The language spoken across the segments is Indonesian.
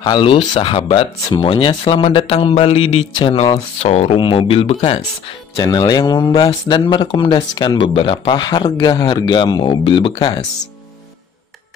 Halo sahabat semuanya selamat datang kembali di channel showroom mobil bekas. Channel yang membahas dan merekomendasikan beberapa harga-harga mobil bekas.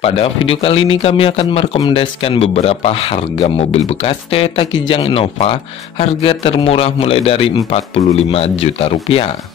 Pada video kali ini kami akan merekomendasikan beberapa harga mobil bekas Toyota Kijang Innova Harga termurah mulai dari 45 juta rupiah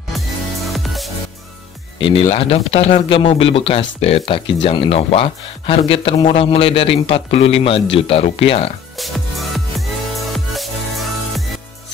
Inilah daftar harga mobil bekas Toyota Kijang Innova, harga termurah mulai dari 45 juta rupiah. 1.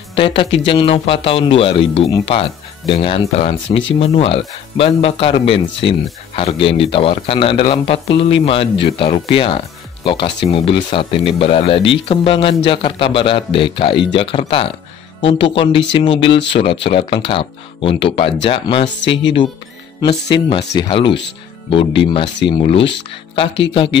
Toyota Kijang Innova tahun 2004 dengan transmisi manual, bahan bakar bensin. Harga yang ditawarkan adalah 45 juta rupiah. Lokasi mobil saat ini berada di Kembangan Jakarta Barat, DKI Jakarta. Untuk kondisi mobil surat-surat lengkap. Untuk pajak masih hidup. Mesin masih halus. Bodi masih mulus. Kaki-kaki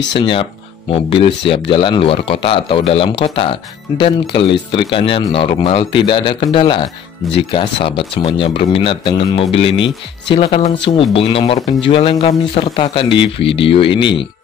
senyap. Mobil siap jalan luar kota atau dalam kota. Dan kelistrikannya normal tidak ada kendala. Jika sahabat semuanya berminat dengan mobil ini, silakan langsung hubungi nomor penjual yang kami sertakan di video ini.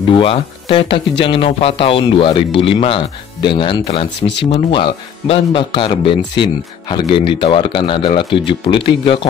2. Toyota Kijang Innova tahun 2005 dengan transmisi manual, bahan bakar bensin. Harga yang ditawarkan adalah 73,5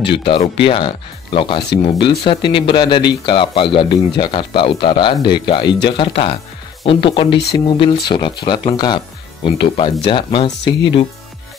juta rupiah. Lokasi mobil saat ini berada di Kelapa Gading, Jakarta Utara, DKI Jakarta. Untuk kondisi mobil surat-surat lengkap. Untuk pajak masih hidup.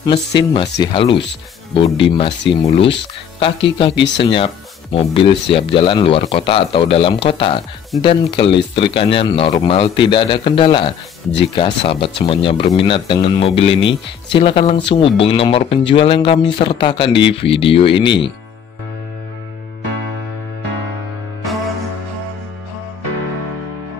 Mesin masih halus, bodi masih mulus, kaki-kaki senyap, mobil siap jalan luar kota atau dalam kota, dan kelistrikannya normal tidak ada kendala. Jika sahabat semuanya berminat dengan mobil ini, silakan langsung hubungi nomor penjual yang kami sertakan di video ini.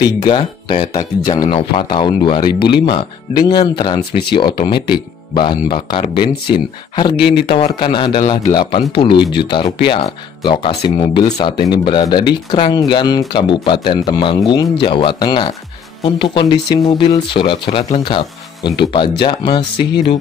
3. Toyota Kijang Innova tahun 2005 dengan transmisi otomatis bahan bakar bensin. Harga yang ditawarkan adalah 80 juta rupiah. Lokasi mobil saat ini berada di Keranggan, Kabupaten Temanggung, Jawa Tengah. Untuk kondisi mobil surat-surat lengkap. Untuk pajak masih hidup.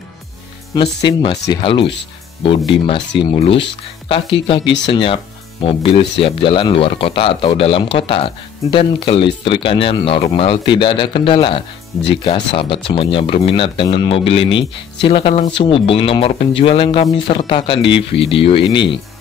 Mesin masih halus. Bodi masih mulus. Kaki-kaki senyap mobil siap jalan luar kota atau dalam kota, dan kelistrikannya normal tidak ada kendala. Jika sahabat semuanya berminat dengan mobil ini, silakan langsung hubungi nomor penjual yang kami sertakan di video ini.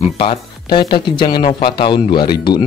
4. Toyota Kijang Innova tahun 2006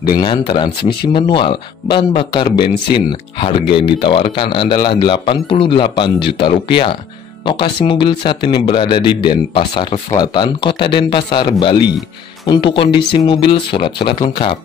dengan transmisi manual, bahan bakar bensin. Harga yang ditawarkan adalah 88 juta rupiah. Lokasi mobil saat ini berada di Denpasar Selatan, Kota Denpasar, Bali. Untuk kondisi mobil surat-surat lengkap.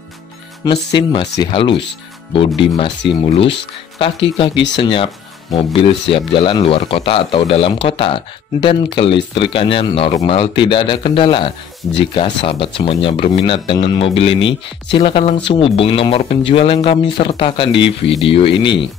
Mesin masih halus, bodi masih mulus, kaki-kaki senyap, mobil siap jalan luar kota atau dalam kota, dan kelistrikannya normal tidak ada kendala. Jika sahabat semuanya berminat dengan mobil ini, silakan langsung hubungi nomor penjual yang kami sertakan di video ini.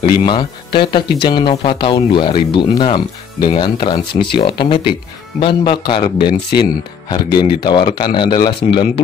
5. Toyota Kijang Nova tahun 2006 dengan transmisi otomatis, bahan bakar bensin. Harga yang ditawarkan adalah 91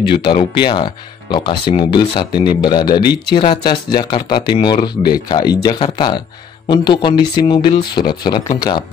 juta rupiah. Lokasi mobil saat ini berada di Ciracas, Jakarta Timur, DKI Jakarta. Untuk kondisi mobil surat-surat lengkap.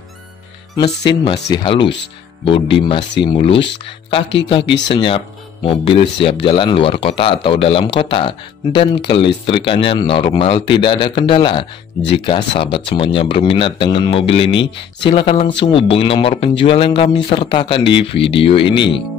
Mesin masih halus, bodi masih mulus, kaki-kaki senyap, mobil siap jalan luar kota atau dalam kota, dan kelistrikannya normal tidak ada kendala. Jika sahabat semuanya berminat dengan mobil ini, silakan langsung hubungi nomor penjual yang kami sertakan di video ini.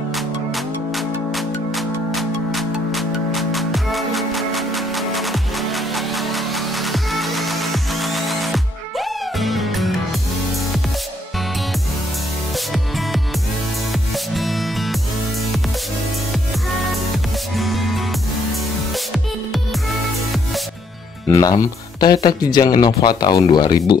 6. Toyota Kijang Innova tahun 2006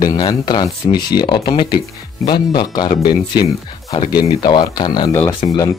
dengan transmisi otomatis bahan bakar bensin. Harga yang ditawarkan adalah 95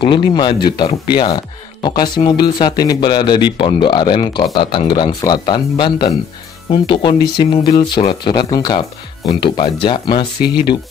juta rupiah. Lokasi mobil saat ini berada di Pondok Aren, Kota Tangerang Selatan, Banten. Untuk kondisi mobil surat-surat lengkap, untuk pajak masih hidup.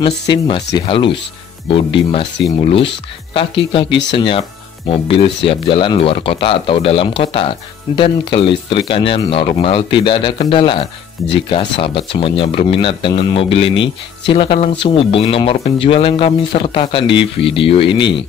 Mesin masih halus, bodi masih mulus, kaki-kaki senyap, mobil siap jalan luar kota atau dalam kota, dan kelistrikannya normal tidak ada kendala. Jika sahabat semuanya berminat dengan mobil ini, silakan langsung hubungi nomor penjual yang kami sertakan di video ini.